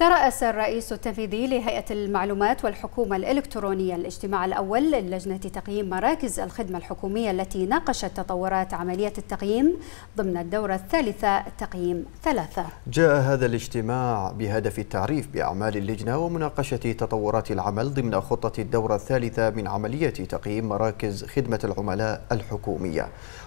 ترأس الرئيس التنفيذي لهيئة المعلومات والحكومة الإلكترونية الاجتماع الأول للجنة تقييم مراكز الخدمة الحكومية التي ناقشت تطورات عملية التقييم ضمن الدورة الثالثة تقييم ثلاثة. جاء هذا الاجتماع بهدف التعريف بأعمال اللجنة ومناقشة تطورات العمل ضمن خطة الدورة الثالثة من عملية تقييم مراكز خدمة العملاء الحكومية.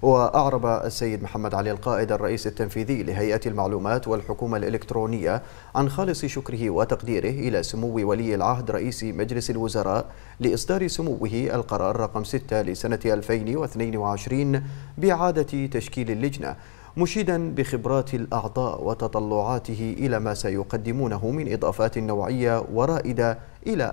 وأعرب السيد محمد علي القائد الرئيس التنفيذي لهيئة المعلومات والحكومة الإلكترونية عن خالص شكره وتقديره إلى سمو ولي العهد رئيس مجلس الوزراء لإصدار سموه القرار رقم 6 لسنة 2022 بإعادة تشكيل اللجنة مشيدا بخبرات الأعضاء وتطلعاته إلى ما سيقدمونه من إضافات نوعية ورائدة إلى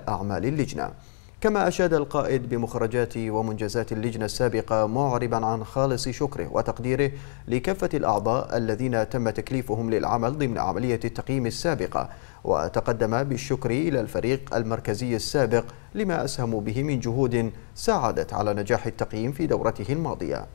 أعمال اللجنة. كما أشاد القائد بمخرجات ومنجزات اللجنة السابقة معربا عن خالص شكره وتقديره لكافة الأعضاء الذين تم تكليفهم للعمل ضمن عملية التقييم السابقة وتقدم بالشكر إلى الفريق المركزي السابق لما أسهموا به من جهود ساعدت على نجاح التقييم في دورته الماضية.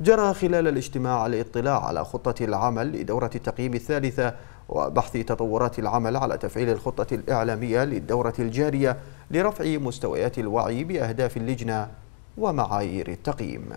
جرى خلال الاجتماع الاطلاع على خطة العمل لدورة التقييم الثالثة وبحث تطورات العمل على تفعيل الخطة الإعلامية للدورة الجارية لرفع مستويات الوعي بأهداف اللجنة ومعايير التقييم.